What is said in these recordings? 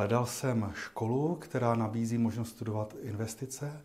Hledal jsem školu, která nabízí možnost studovat investice.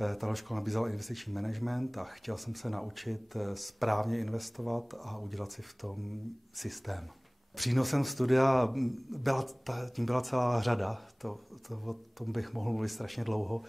Eh, tato škola nabízela investiční management a chtěl jsem se naučit eh, správně investovat a udělat si v tom systém. Přínosem studia byla, tím byla celá řada, to, to, o tom bych mohl mluvit strašně dlouho.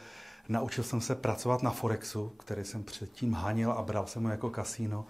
Naučil jsem se pracovat na Forexu, který jsem předtím hanil a bral jsem ho jako kasíno.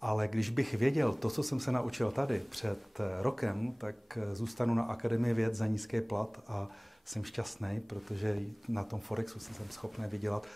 Ale když bych věděl to, co jsem se naučil tady před eh, rokem, tak eh, zůstanu na Akademii věd za nízký plat a jsem šťastný, protože na tom Forexu jsem schopný vydělat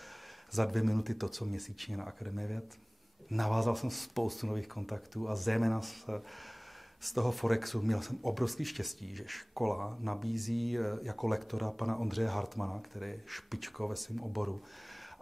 za dvě minuty to, co měsíčně na Akademii věd. Navázal jsem spoustu nových kontaktů a zejména z, z toho Forexu měl jsem obrovský štěstí, že škola nabízí eh, jako lektora pana Ondřeje Hartmana, který je špičko ve svém oboru,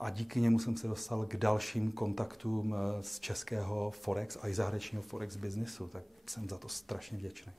a díky němu jsem se dostal k dalším kontaktům eh, z českého Forex a i zahraničního Forex biznisu, tak jsem za to strašně vděčný.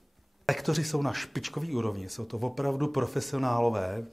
Lektoři jsou na špičkový úrovni, jsou to opravdu profesionálové.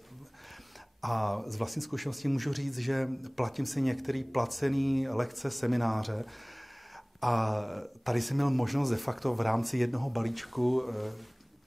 A z vlastní zkušenosti můžu říct, že platím si některé placený lekce, semináře. A tady jsem měl možnost de facto v rámci jednoho balíčku eh,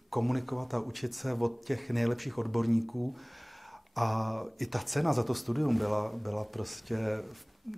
komunikovat a učit se od těch nejlepších odborníků, a i ta cena za to studium byla, byla prostě,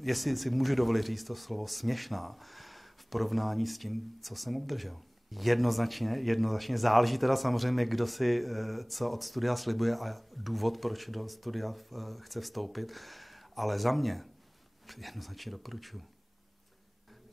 jestli si můžu dovolit říct to slovo, směšná v porovnání s tím, co jsem obdržel. Jednoznačně, jednoznačně. Záleží teda samozřejmě, kdo si eh, co od studia slibuje a důvod, proč do studia eh, chce vstoupit. Ale za mě jednoznačně doporučuji.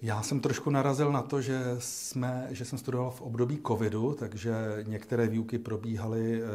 Já jsem trošku narazil na to, že, jsme, že jsem studoval v období covidu, takže některé výuky probíhaly eh,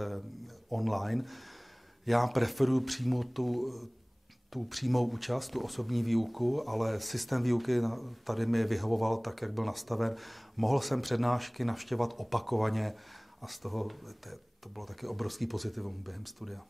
online. Já preferuji přímo tu, tu přímou účast, tu osobní výuku, ale systém výuky tady mi vyhovoval tak, jak byl nastaven. Mohl jsem přednášky navštěvat opakovaně a z toho to, to bylo taky obrovský pozitivum během studia.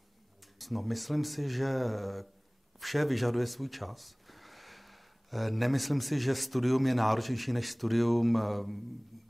No, myslím si, že vše vyžaduje svůj čas. Nemyslím si, že studium je náročnější než studium eh,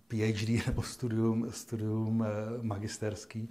PhD nebo studium, studium eh, magisterský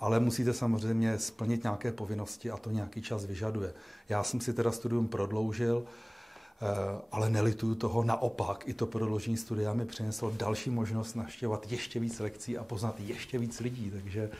ale musíte samozřejmě splnit nějaké povinnosti a to nějaký čas vyžaduje. Já jsem si teda studium prodloužil, eh, ale nelituju toho. Naopak, i to prodloužení studia mi přineslo další možnost naštěvat ještě víc lekcí a poznat ještě víc lidí, takže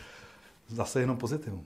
zase jenom pozitivum.